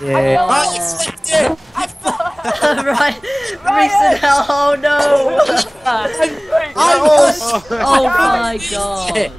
Yeah. Oh, you flipped it! right, recent hell. Oh no! I Oh my god!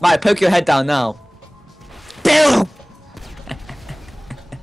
Right, poke your head down now. Bill!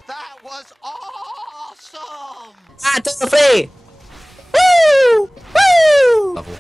That was awesome! Ah, trophy! Woo! Woo! Level.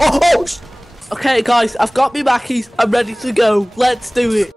Oh, oh! Okay, guys, I've got me Mackies. I'm ready to go. Let's do it.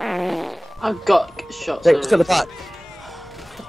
I've got shots. Wait, let's go to the back.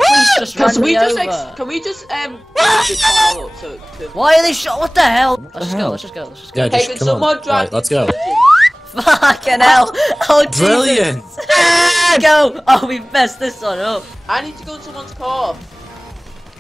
Please just Can we just ex- can we just um push the car up so Why are they shot? What the hell? Let's just go. Let's just go. Let's just go. Yeah, Hey, just can someone on. Right, let's go. Fucking hell! Oh Jesus! Brilliant! Let's go! Oh, we messed this one up. I need to go in someone's car.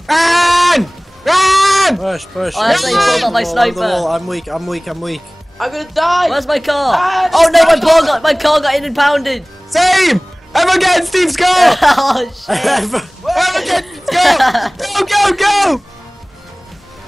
Run! Run! Push, push. Oh, that's how you pulled out my Wall, over the sniper. wall. I'm weak, I'm weak, I'm weak. I'm gonna die. Where's my car? Ah, oh no, my just- car got my car got in and pounded. Same! Everyone get in Steve's car! oh shit! Everyone get in Steve's car! Go, go, go!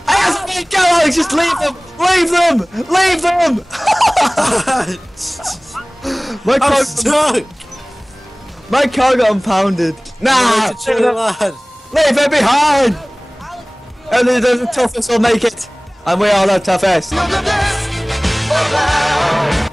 Alex, go, Alex, just leave them! Leave them! Leave them! my, I'm stuck! my car got impounded. Nah! Wait to chill, lad. Leave it behind! Only the toughest will make it. And we are the toughest.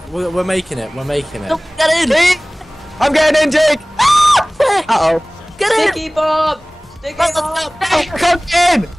We're, we're making it, we're making it. Get in! Jake! I'm getting in, Jake! Uh oh. Get in! Sticky Bob! Sticky bomb. Come in!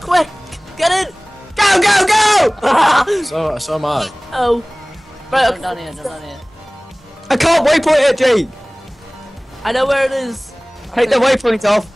Quick! Get in! Go, go, go! So, so am I. Oh. Right, Jump down here, jump down here. I can't waypoint it, Jake! I know where it is. Take the waypoint off.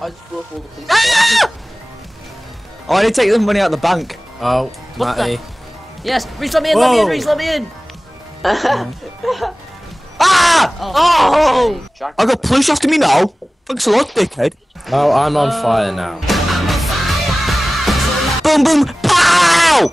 I just broke all the police. Ah! Oh, I need to take the money out of the bank. Oh, What the- Matty. Yes, Reese, let me in, let me in, Whoa. Reese, let me in. Ah! Oh! Oh! I got police after me now. Thanks a lot, dickhead. Oh, I'm on fire now. Boom, boom, pow!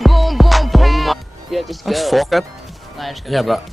Yeah, just That's go. fuck up. Nah, just go Yeah, straight. but.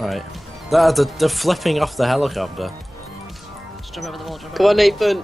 Right. They're, they're, they're flipping off the helicopter. Just jump over the wall, jump Come over on, Nathan.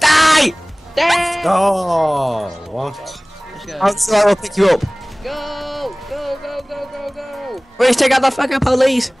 Die! Damn. Oh, what? Let's. I'll, so I'll pick you up. Go, go, go, go, go, go. Please take out the fucking police.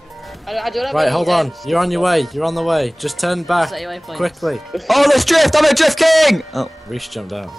I, I don't have Right, hold on. You're on your way. You're on the way. Just turn back Set your waypoint. quickly. Oh, let's drift. I'm a drift king. Oh, Reese jumped down.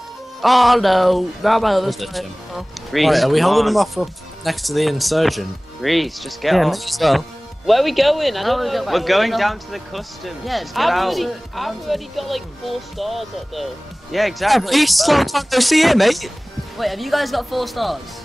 Oh no! Now my other side. Oh. Reese, Right, are we holding on. them off up next to the insurgent? Reese, just get yeah, off. Me as well. Where are we going? I No, don't we know. go back. We're going down to the customs. Yeah, I've already, I've already got like four stars up though. Yeah, Yeah, exactly. Reese, long time no see here, mate. Wait, have you guys got four stars?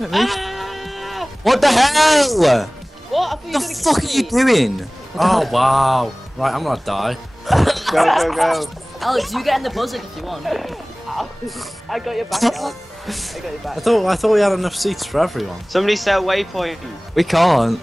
Ah! What the hell? What? I thought you What the fuck are you doing? Oh, wow. Right, I'm gonna die. Go, go, go. Alex, you get in the Buzzard if you want. I got your back, Alex. I got your I thought I thought we had enough seats for everyone. Somebody set waypoint. We can't.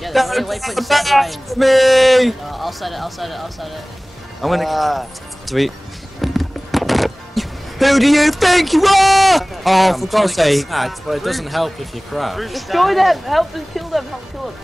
Yeah, there's a waypoint set right. me. No, I'll set it, I'll set it, I'll set it. I'm gonna ah. tweet. Who do you think you are? Oh, I'm for God's sake. but it doesn't help if you crash. Destroy them! Help them! Kill them! Help kill them!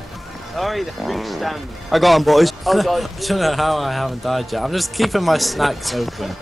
Sorry, the fruit stand. I got him, boys. Oh god. I don't know how I haven't died yet. I'm just keeping my snacks open.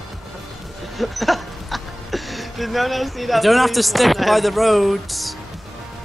Did no one else see that? You don't have to stick by the roads.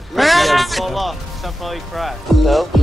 Fall off. Stop while you crash. No. I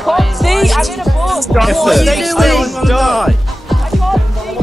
can't see! I'm in a boat! What are you doing? die. I can't see!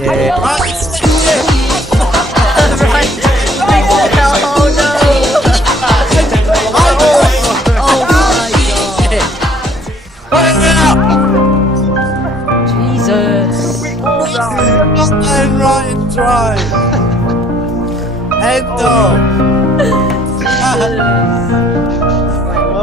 Yeah. right. Oh no! oh my god. Jesus. And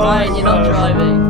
Ryan you're not driving.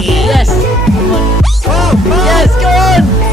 Yes! Come on. oh, Yes, go on!